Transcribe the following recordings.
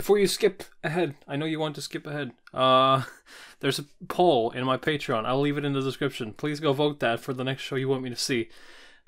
before you skip ahead, I know you want to skip ahead. Uh, there's a poll in my Patreon. I'll leave it in the description. Please go vote that for the next show you want me to see.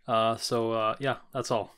Uh, so uh, yeah, that's all.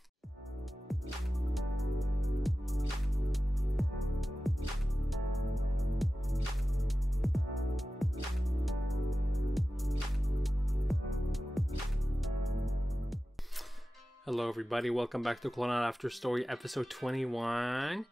Hello, everybody. Welcome back to Clannad After Story, episode 21.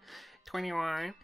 21.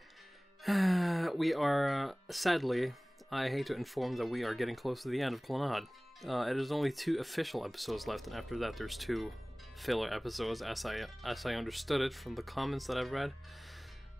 we are, uh, sadly, I hate to inform that we are getting close to the end of Clannad. Uh, it is only two official episodes left, and after that, there's two filler episodes, as I as I understood it from the comments that I've read.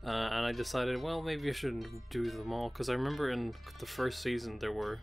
Uh, and I decided, well, maybe I shouldn't do them all, because I remember in the first season there were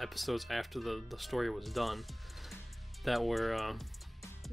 episodes after the, the story was done that were uh,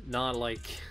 not like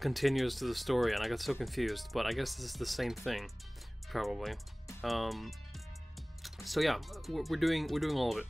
continuous to the story, and I got so confused. But I guess this is the same thing, probably. Um, so yeah, we're, we're doing we're doing all of it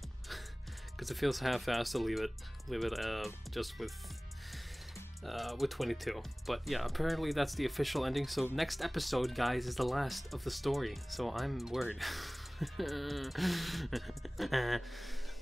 because it feels half-assed to leave it leave it uh, just with uh, with 22. But yeah, apparently that's the official ending. So next episode, guys, is the last of the story. So I'm worried.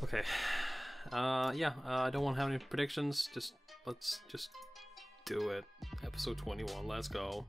okay. Uh, yeah, uh, I don't want to have any predictions. Just Let's just do it. Episode 21, let's go.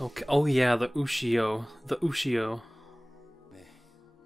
Okay, oh yeah, the Ushio. The Ushio.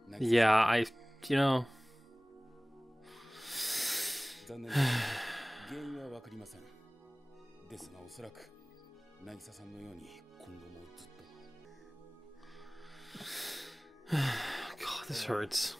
Next yeah, I, you know... God, this hurts.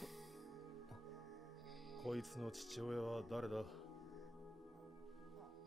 こいつの父親は誰だ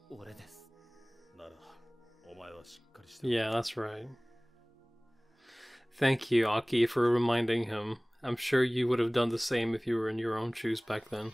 俺ですならお前はしっかりして Yeah, that's right. Thank you, Aki, for reminding him. I'm sure you would have done the same if you were in your own shoes back then.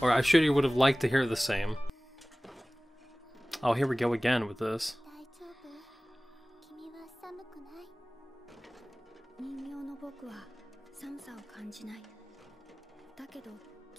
Or I'm sure you would have liked to hear the same. Oh, here we go again with this.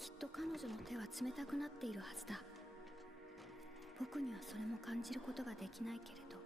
大丈夫君は寒くない人形の僕は寒さを感じないだけどきっと彼女の手は冷たくなっているはずだ僕にはそれも感じることができないけれど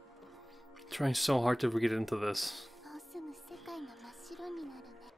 Trying so hard to get into this. もうすぐ世界が真っ白になるね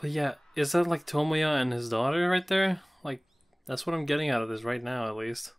But yeah, is that like Tomoya and his daughter right there? Like, that's what I'm getting out of this right now, at least.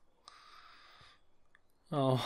Oh.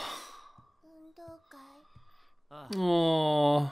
運動会あ Oh.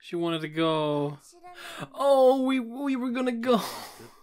She wanted to go. 知らない Oh, we we were gonna go.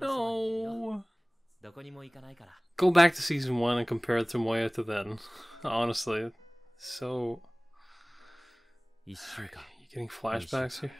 No. Go back to season one and compare it Tomoya to then. Honestly, so. Are you getting flashbacks here?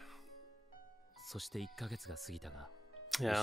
Yeah.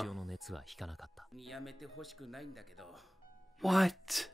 What?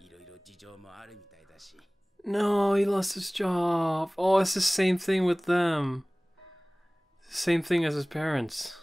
No, he lost his job. Oh, it's the same thing with them. Same thing as his parents.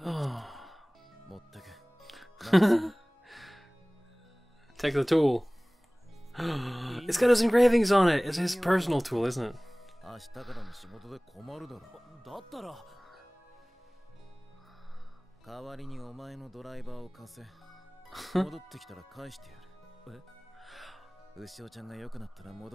Take the tool. it's got his engravings on it. It's his personal tool, isn't it? Ah,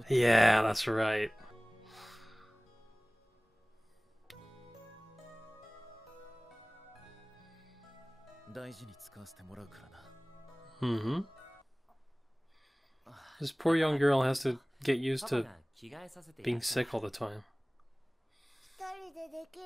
yeah, that's right. 大事に使わせてもらうからな Mm-hmm. This poor young girl has to get used パパ to が着替えさせて being sick all the time. 一人でできる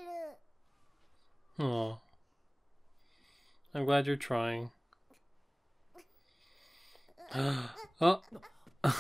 Oh. I'm glad you're trying. oh.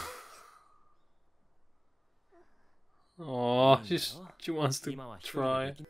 oh, she's, she wants to 今は一人 try. ででき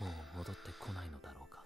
もう戻ってこないのだろうか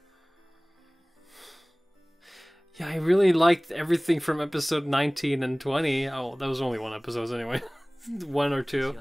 Yeah, I really liked everything from episode 19 and 20. Oh, that was only one episodes anyway. one or two.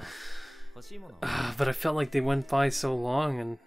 Uh, but I felt like they went by so long and...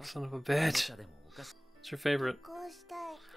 Mm, son of a bitch. What's your favorite?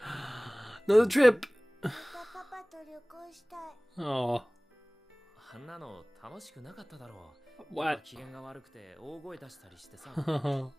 Another trip! oh. What?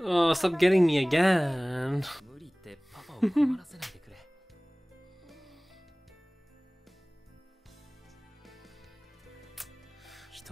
Oh, stop getting me again.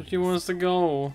he wants to go.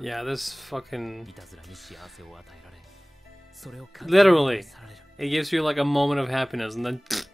Yeah, this fucking. Literally. It gives you like a moment of happiness and then.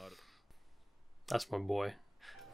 That's my boy.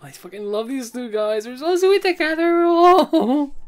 I fucking love these two guys. They're so sweet together. Oh.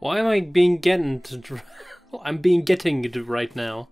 Why am I being getting? I'm being getting right now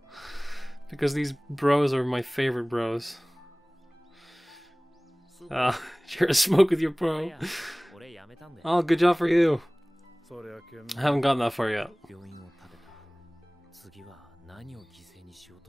because these bros are my favorite bros. Ah, uh, share a smoke with your bro. oh, good job for you. I haven't gotten that far yet.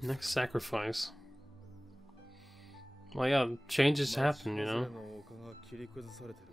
Next sacrifice. Well, yeah, changes happen, you 町 know. の丘が切り崩されてる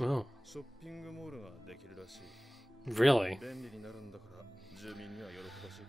Oh, ショッピングモールができるらしい really? 便利になるんだから住民には喜ばしいこ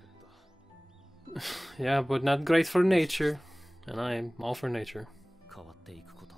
とだ Yeah, but not great for nature. And I'm all for nature. 変わっていくこと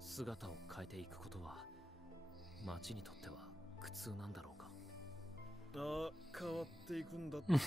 姿を変えていくことは町にとっては苦痛なんだろうかああ変わっていくんだって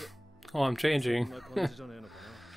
Oh, I'm そ changing.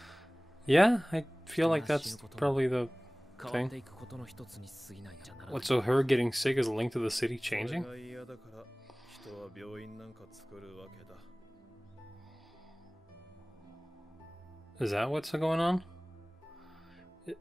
Yeah, I feel like that's probably the thing. What, so her getting sick is linked to the city changing? Is that what's going on?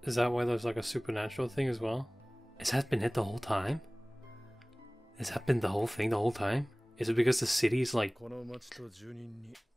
Is that why there's like a supernatural thing as well? Has that been it the whole time? Has that been the whole thing the whole time? Is it because the city's like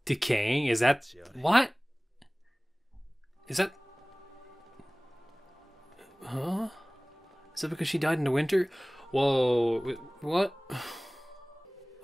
decaying? Is that what? Is that. Huh? Is that because she died in the winter? Whoa. What?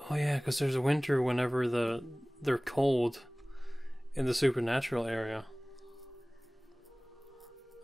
Oh, yeah, because there's a winter whenever the they're cold in the supernatural area.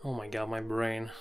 Oh my god, my brain.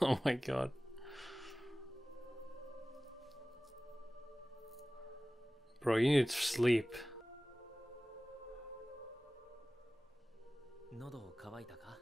Oh my god. Bro, you need to sleep.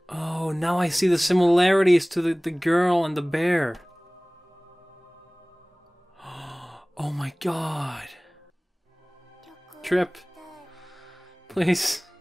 Oh, now I see the similarities to the, the girl and the bear. Oh my god. Trip, please.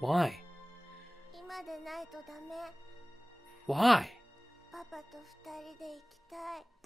Why? Why?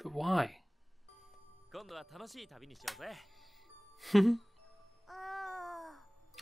But why?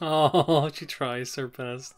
oh, she tries her best.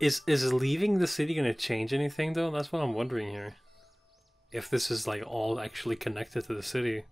Is is leaving the city gonna change anything though? That's what I'm wondering here. If this is like all actually connected to the city.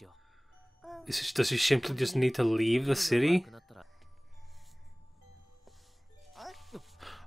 She, does she simply just need to leave the city?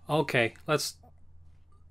Okay, let's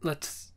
let's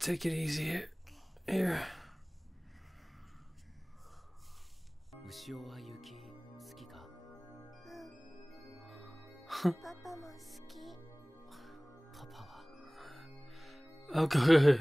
take it easy here. Okay,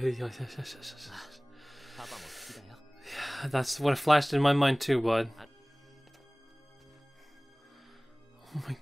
Yeah, that's what flashed in my mind too, bud.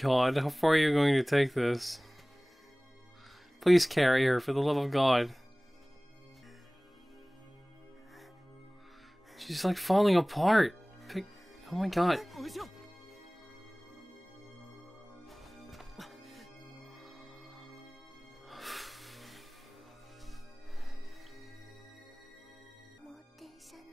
God, how far are you going to take this? Please carry her, for the love of God. She's like falling apart. Pick. Oh my god.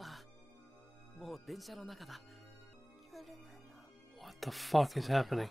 Ah, the fuck is happening?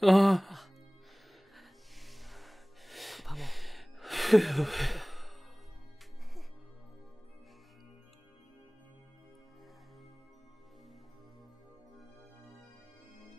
Hmm?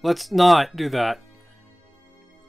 Let's not do that.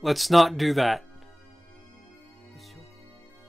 Let's not do that.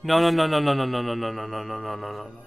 No, no, no, no, no, no, no, no, no, no, no, no, no, no, no, no.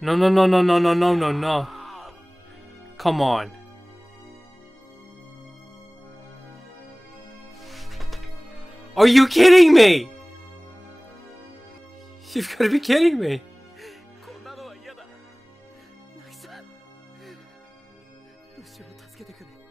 No, no, no, no, no, no, no, no, no. Come on. Are you kidding me? You've got to be kidding me.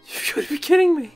You've got to be kidding me.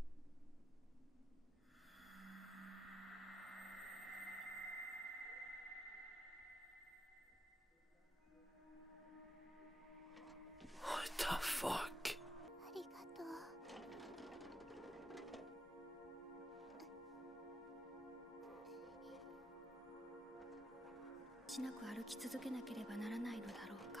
ちなく歩き続けなければならないのだろうか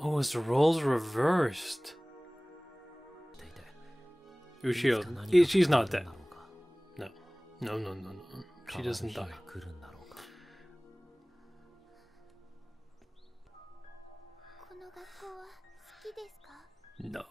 お h his roles reversed. Ushio, she's not dead. No, no, no, no, no. She doesn't die. No.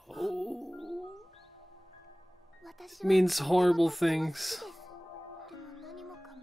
私は Means horrible とても好き things. ですでも何もかも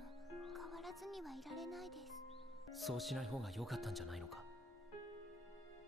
変わらずにはいられないですそうしない方が良かったんじゃないのか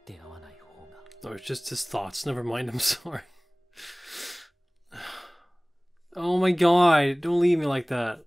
出会わない方が No, it's just his thoughts. Never mind, I'm sorry. Oh my god, don't leave me like that.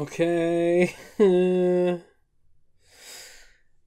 Okay.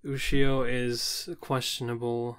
Ushio is questionable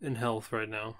in health right now.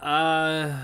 Uh,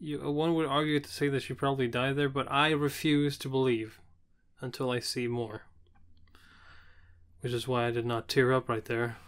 you, one would argue to say that she probably died there, but I refuse to believe until I see more. Which is why I did not tear up right there.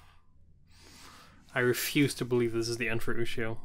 I refuse to believe this is the end for Ushio.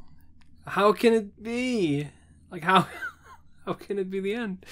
How can it be? Like how? How can it be the end?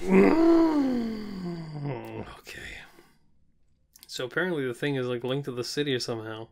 okay. So apparently the thing is like linked to the city somehow.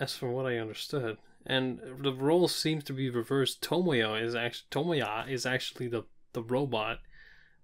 As from what I understood. And the role seems to be reversed. Tomoya is actually Tomoya is actually the, the robot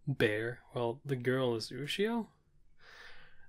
bear, while the girl is Ushio.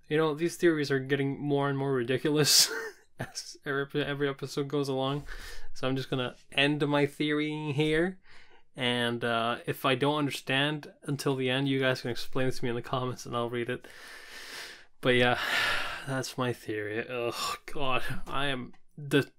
You know, these theories are getting more and more ridiculous as every, every episode goes along. So I'm just gonna end my theory here. And uh, if I don't understand until the end, you guys can explain it to me in the comments and I'll read it. But yeah, that's my theory. Oh god, I am the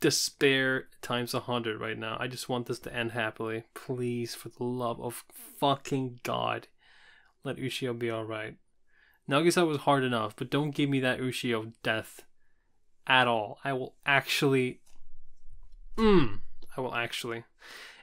despair times a hundred right now. I just want this to end happily. Please, for the love of fucking God, let Ushio be alright. Nagisa was hard enough, but don't give me that Ushio death at all. I will actually. Mmm. I will actually.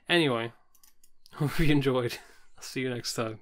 Anyway, hope you enjoyed. I'll see you next time.